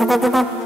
Bye.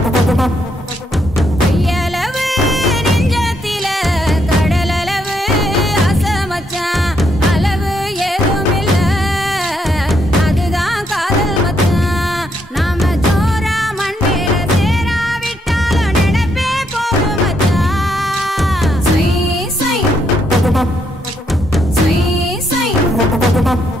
Bye.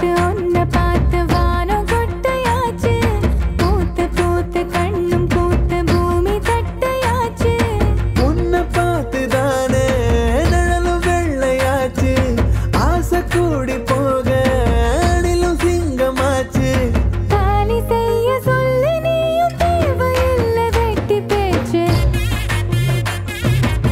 न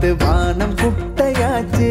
போட்டு வானம் குட்டையாச்சு.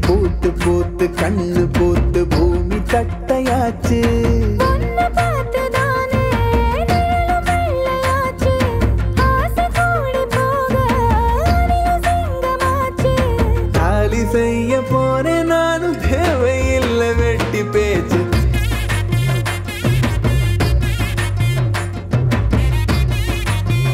பூத்து பூத்து கண்ணு பூத்து பூமி தட்டையாச்சு.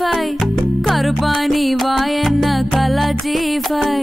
ஃபை கருப்பானி வா என்ன கலாச்சி ஃபை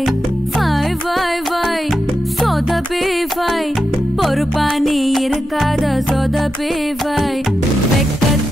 ஃபை ஃபை ஃபை சொதப்பி ஃபை பொறுப்பானி இருக்காத சொதப்பி ஃபை வெக்கத்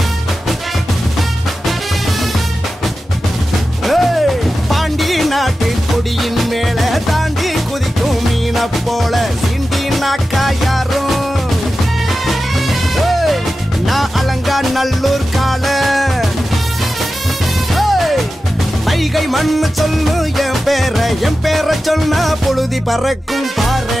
கண்ணு சொல்லு என் பேர என் பேர சொன்னா புழுதி பறக்கும் பாரு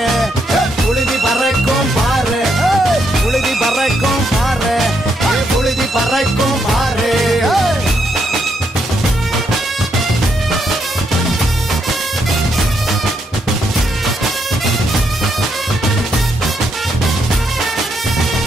புழுதி பறக்கும் பாரு புழுதி பறக்கும் பாரு புழுதி பறக்கும் பாரு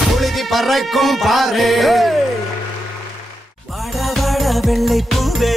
புழுதி பறக்கும் பாரு வாடா வாடா வெள்ளை பூவே.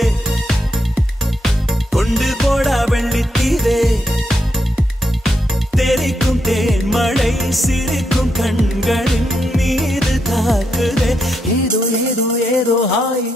சிரிக்கும் கண்களின் மீது தாக்குதே ஏதோ ஏதோ ஏதோ ஹாய்